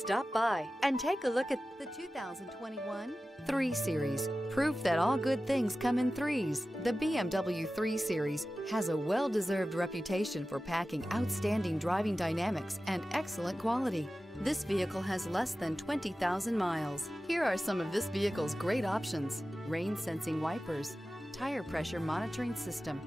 Stop by and take a look at the 2021 3 Series. Proof that all good things come in threes. The BMW 3 Series has a well deserved reputation for packing outstanding driving dynamics and excellent quality. This vehicle has less than 20,000 miles. Here are some of this vehicle's great options rain sensing wipers, tire pressure monitoring system,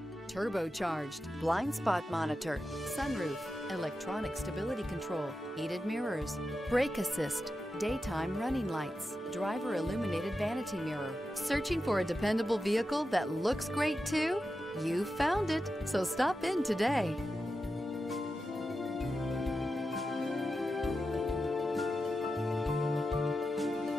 turbocharged, blind spot monitor, sunroof, electronic stability control, heated mirrors, brake assist, daytime running lights, driver illuminated vanity mirror. Searching for a dependable vehicle that looks great too? You found it, so stop in today.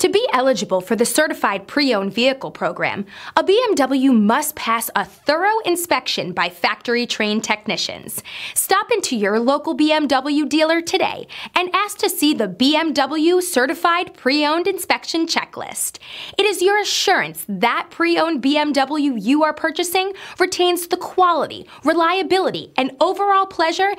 To be eligible for the Certified Pre-Owned Vehicle Program, a BMW must pass a thorough inspection by factory-trained technicians. Stop into your local BMW dealer today and ask to see the BMW Certified Pre-Owned Inspection Checklist. It is your assurance that pre-owned BMW you are purchasing retains the quality, reliability, and overall pleasure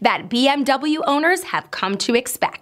that BMW owners have come to expect.